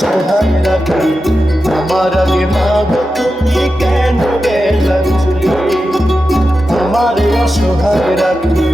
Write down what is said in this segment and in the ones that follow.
সহায় রাখি আমার আগে মা তুমি কেন গেলাম চলে আমার অসহায় রাখি,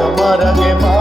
আমার আগে মা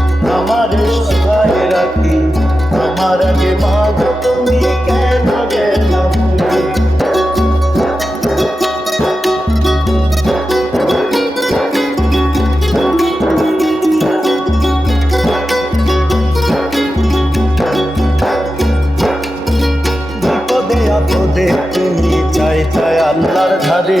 রে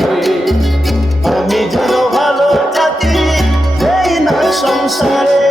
আমি যেন ভালো থাকি এই না সংসারে।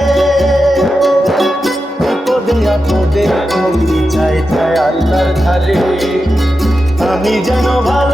বিপদে আপদে আমি চাই তাই আল্লাহর ধারে আমি যেন ভালো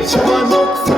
It's one.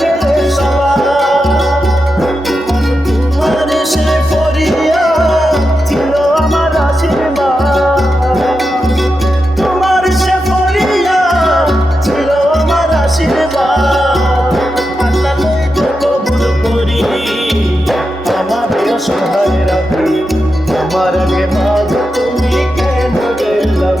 আমারে মাঝ তুমি কেন গেলাম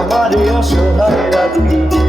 আমারে অসহায় রাখি।